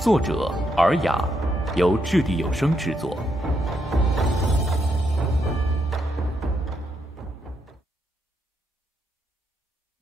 作者尔雅，由掷地有声制作。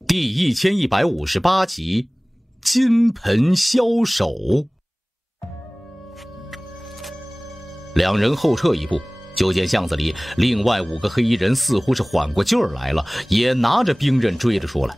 第一千一百五十八集，金盆消手。两人后撤一步，就见巷子里另外五个黑衣人似乎是缓过劲儿来了，也拿着兵刃追了出来。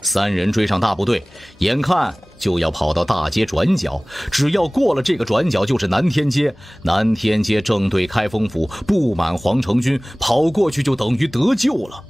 三人追上大部队，眼看就要跑到大街转角，只要过了这个转角就是南天街。南天街正对开封府，布满皇城军，跑过去就等于得救了。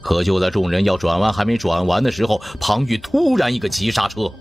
可就在众人要转弯还没转完的时候，庞玉突然一个急刹车。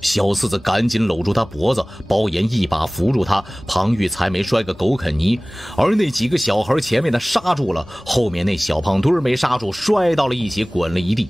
小四子赶紧搂住他脖子，包岩一把扶住他，庞玉才没摔个狗啃泥。而那几个小孩前面的刹住了，后面那小胖墩没刹住，摔到了一起，滚了一地。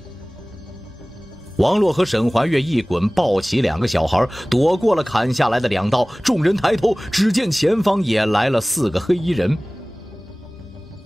王洛和沈怀月一滚，抱起两个小孩，躲过了砍下来的两刀。众人抬头，只见前方也来了四个黑衣人。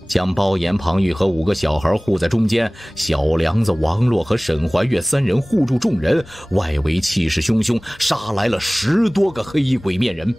将包岩、庞玉和五个小孩护在中间，小梁子、王洛和沈怀月三人护住众人，外围气势汹汹，杀来了十多个黑衣鬼面人。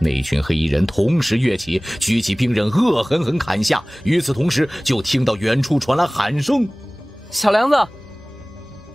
那群黑衣人同时跃起，举起兵刃，恶狠狠砍下。与此同时，就听到远处传来喊声：“小梁子！”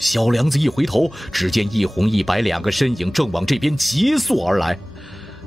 小梁子一回头，只见一红一白两个身影正往这边急速而来。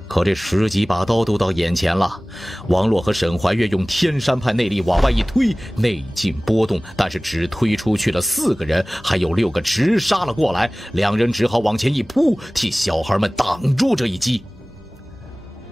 可这十几把刀都到眼前了，王洛和沈怀月用天山派内力往外一推，内劲波动，但是只推出去了四个人，还有六个直杀了过来，两人只好往前一扑，替小孩们挡住这一击。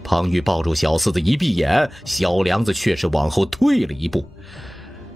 庞玉抱住小四子一闭眼，小梁子却是往后退了一步。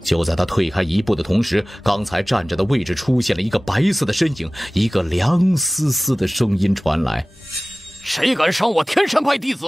就在他退开一步的同时，刚才站着的位置出现了一个白色的身影，一个凉丝丝的声音传来。谁敢伤我天山派弟子？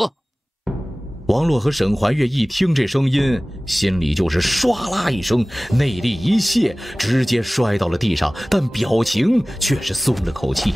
王洛和沈怀月一听这声音，心里就是唰啦一声，内力一泄，直接摔到了地上，但表情却是松了口气。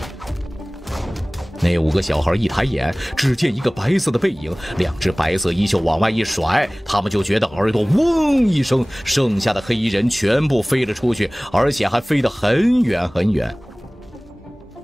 那五个小孩一抬眼，只见一个白色的背影，两只白色衣袖往外一甩，他们就觉得耳朵嗡一声，剩下的黑衣人全部飞了出去，而且还飞得很远很远。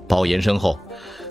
包岩身后。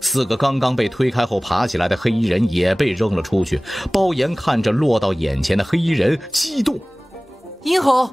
四个刚刚被推开后爬起来的黑衣人也被扔了出去。包岩看着落到眼前的黑衣人，激动。殷红，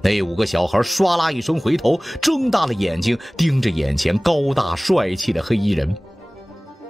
那五个小孩唰啦一声回头，睁大了眼睛盯着眼前高大帅气的黑衣人。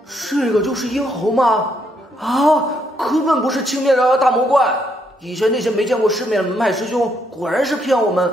这个就是殷侯吗？啊，根本不是青面獠牙大魔怪。以前那些没见过世面的门派师兄，果然是骗我们。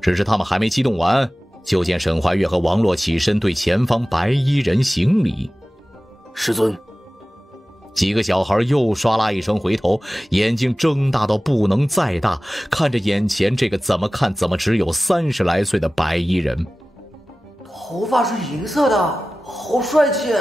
只是他们还没激动完。就见沈怀月和王洛起身对前方白衣人行礼，师尊。几个小孩又唰啦一声回头，眼睛睁大到不能再大，看着眼前这个怎么看怎么只有三十来岁的白衣人。头发是银色的，好帅气。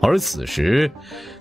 而此时，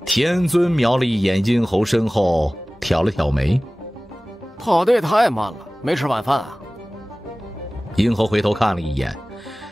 天尊瞄了一眼殷侯身后，挑了挑眉：“跑的也太慢了，没吃晚饭啊。”殷侯回头看了一眼，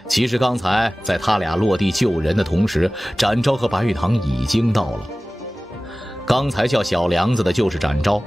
其实刚才在他俩落地救人的同时，展昭和白玉堂已经到了。刚才叫小梁子的就是展昭，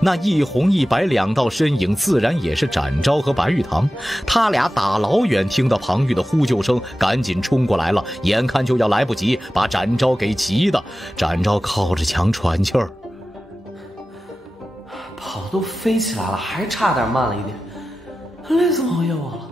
那一红一白两道身影自然也是展昭和白玉堂。他俩打老远听到庞玉的呼救声，赶紧冲过来了，眼看就要来不及，把展昭给急的。展昭靠着墙喘气儿，跑都飞起来了，还差点慢了一点。累死王爷我了。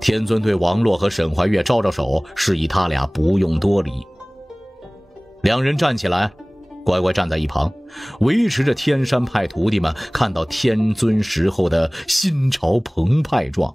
天尊对王洛和沈怀月招招手，示意他俩不用多礼。两人站起来，乖乖站在一旁，维持着天山派徒弟们看到天尊时候的心潮澎湃状。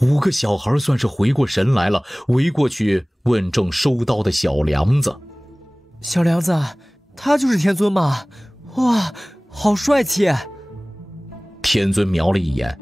五个小孩算是回过神来了，围过去问正收刀的小梁子：“小梁子，他就是天尊吗？哇，好帅气！”天尊瞄了一眼，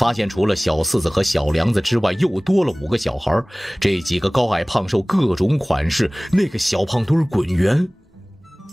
发现除了小四子和小梁子之外，又多了五个小孩。这几个高矮胖瘦，各种款式。那个小胖墩滚圆。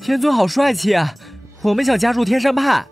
天尊好帅气啊！我们想加入天山派。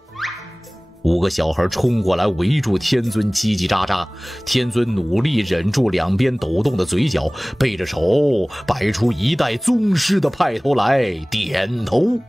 五个小孩冲过来围住天尊，叽叽喳喳。天尊努力忍住两边抖动的嘴角，背着手摆出一代宗师的派头来，点头。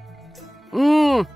嗯，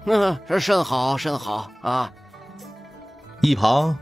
这甚好甚好啊！一旁，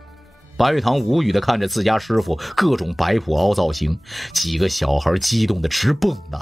白玉堂无语的看着自家师傅各种摆谱凹造型，几个小孩激动的直蹦呢。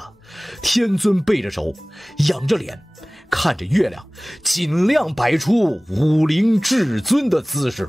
天尊背着手，仰着脸，看着月亮，尽量摆出武林至尊的姿势。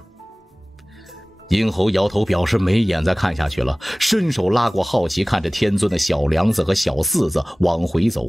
殷侯摇头表示没眼再看下去了，伸手拉过好奇看着天尊的小梁子和小四子往回走。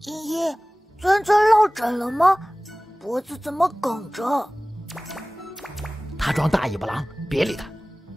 依依，尊尊落枕了吗？脖子怎么梗着？他装大尾巴狼，别理他。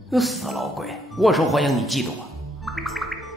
那死老鬼，我受欢迎你嫉妒我！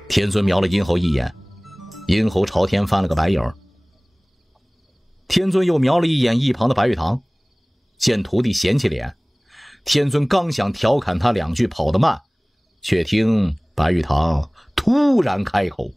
天尊瞄了殷侯一眼，殷侯朝天翻了个白眼儿。天尊又瞄了一眼一旁的白玉堂，见徒弟嫌弃脸。天尊刚想调侃他两句，跑得慢，却听白玉堂突然开口：“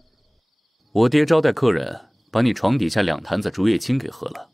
我爹招待客人，把你床底下两坛子竹叶青给喝了。”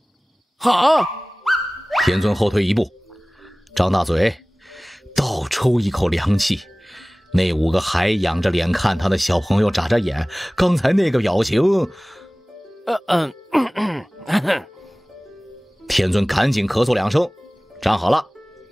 好。天尊后退一步，张大嘴，倒抽一口凉气。那五个还仰着脸看他的小朋友眨眨眼，刚才那个表情……嗯嗯。天尊赶紧咳嗽两声，站好了。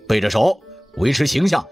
背着手，维持形象，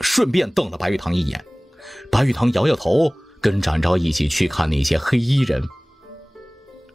顺便瞪了白玉堂一眼。白玉堂摇摇头，跟展昭一起去看那些黑衣人。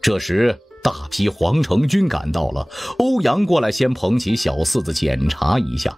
这时，大批皇城军赶到了。欧阳过来，先捧起小四子检查一下。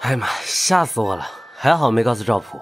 哎呀妈，吓死我了！还好没告诉赵普。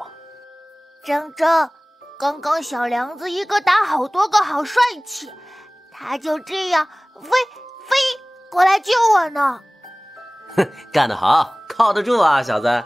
铮铮，刚刚小梁子一个打好多个，好帅气。他就这样飞飞过来救我呢。哼，干得好，靠得住啊，小子！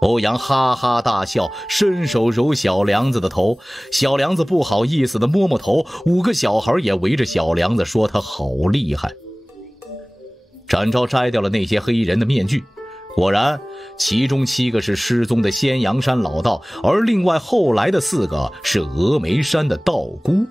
欧阳哈哈大笑，伸手揉小梁子的头。小梁子不好意思的摸摸头。五个小孩也围着小梁子说他好厉害。展昭摘掉了那些黑衣人的面具，果然，其中七个是失踪的仙阳山老道，而另外后来的四个是峨眉山的道姑。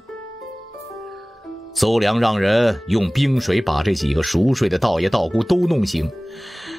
邹良让人用冰水把这几个熟睡的道爷道姑都弄醒。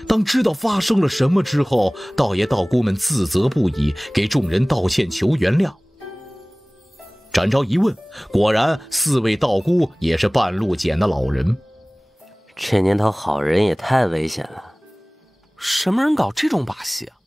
当知道发生了什么之后，道爷道姑们自责不已，给众人道歉求原谅。展昭一问，果然四位道姑也是半路捡的老人。这年头好人也太危险了，什么人搞这种把戏啊？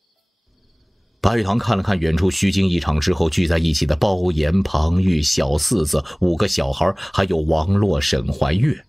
白玉堂看了看远处虚惊一场之后聚在一起的包颜、庞玉、小四子五个小孩，还有王洛、沈怀月。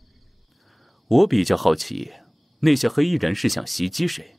我比较好奇，那些黑衣人是想袭击谁？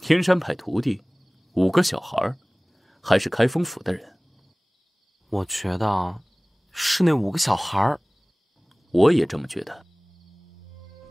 天山派徒弟，五个小孩，还是开封府的人？我觉得是那五个小孩。我也这么觉得。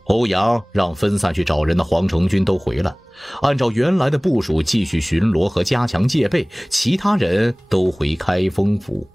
欧阳让分散去找人的黄成军都回来，按照原来的部署继续巡逻和加强戒备，其他人都回开封府。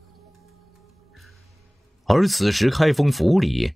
而此时开封府里，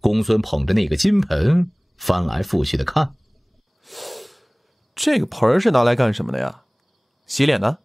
公孙捧着那个金盆翻来覆去的看。这个盆是拿来干什么的呀？洗脸的？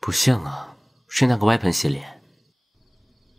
不像啊，是那个歪盆洗脸。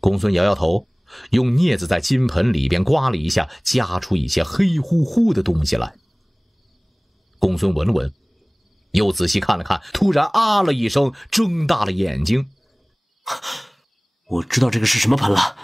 公孙摇摇头。用镊子在金盆里边刮了一下，夹出一些黑乎乎的东西来。公孙闻了闻，又仔细看了看，突然啊了一声，睁大了眼睛。我知道这个是什么盆了。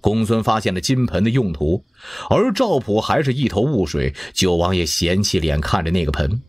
公孙发现了金盆的用途，而赵普还是一头雾水。九王爷嫌弃脸看着那个盆，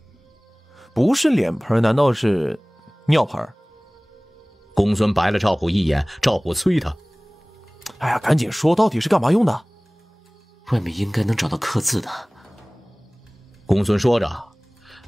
不是脸盆，难道是尿盆？公孙白了赵普一眼，赵普催他。哎呀，赶紧说，到底是干嘛用的？外面应该能找到刻字的。公孙说着，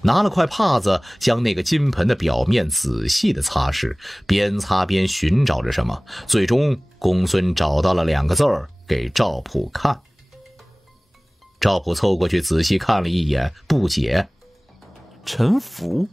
拿了块帕子，将那个金盆的表面仔细的擦拭，边擦边寻找着什么。最终，公孙找到了两个字儿，给赵普看。赵普凑过去仔细看了一眼，不解：“臣服。”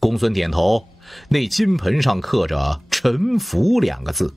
公孙点头，那金盆上刻着“臣服”两个字。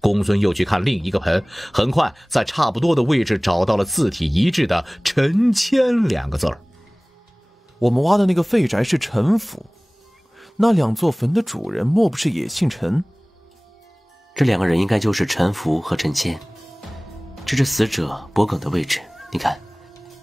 公孙又去看另一个盆，很快在差不多的位置找到了字体一致的“陈谦”两个字儿。我们挖的那个废宅是陈府，那两座坟的主人莫不是也姓陈？这两个人应该就是陈福和陈谦。这是死者脖颈的位置，你看，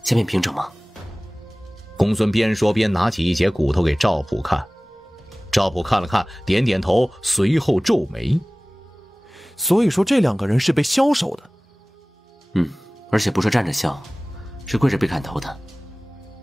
下面平整吗？公孙边说边拿起一截骨头给赵普看，赵普看了看，点点头，随后皱眉。所以说，这两个人是被枭首的。嗯，而且不是站着削，是跪着被砍头的。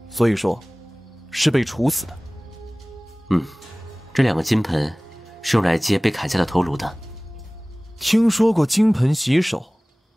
所以说，是被处死的。嗯，这两个金盆是用来接被砍下的头颅的。听说过金盆洗手，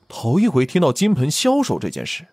头一回听到金盆消手这件事。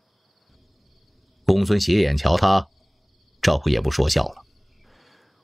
公孙斜眼瞧他，赵虎也不说笑了。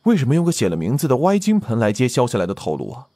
为什么用个写了名字的歪金盆来接削下来的头颅啊？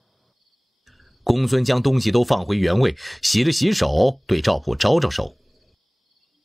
公孙将东西都放回原位，洗了洗手，对赵普招招手。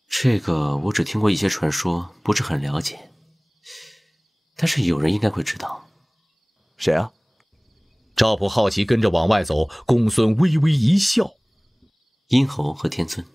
这个我只听过一些传说，不是很了解。但是有人应该会知道，谁啊？赵普好奇跟着往外走，公孙微微一笑。殷侯和天尊。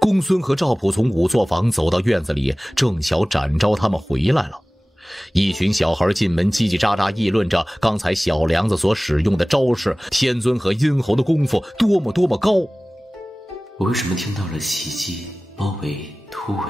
公孙和赵普从五座房走到院子里，正巧展昭他们回来了。一群小孩进门，叽叽喳喳议论着刚才小梁子所使用的招式。天尊和殷侯的功夫多么多么高！我为什么听到了袭击、包围、突围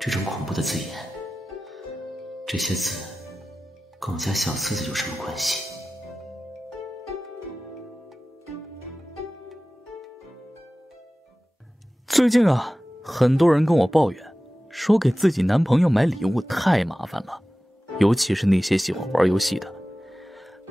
这种恐怖的字眼？这些字跟我家小四子有什么关系？最近啊，很多人跟我抱怨，说给自己男朋友买礼物太麻烦了，尤其是那些喜欢玩游戏的，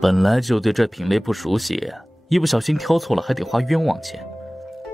本来就对这品类不熟悉，一不小心挑错了还得花冤枉钱。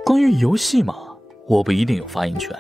关于游戏嘛，我不一定有发言权，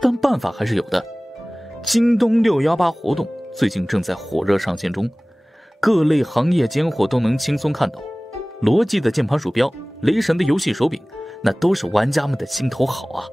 但办法还是有的。京东六幺八活动最近正在火热上线中，各类行业尖货都能轻松看到。罗技的键盘鼠标，雷神的游戏手柄。那都是玩家们的心头好啊！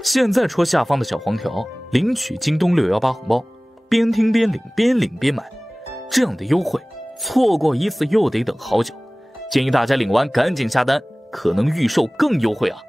现在戳下方的小黄条，领取京东六幺八红包，边听边领，边领边买，这样的优惠错过一次又得等好久。建议大家领完赶紧下单，可能预售更优惠啊！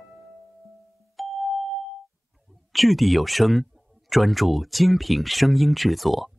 掷地有声，专注精品声音制作。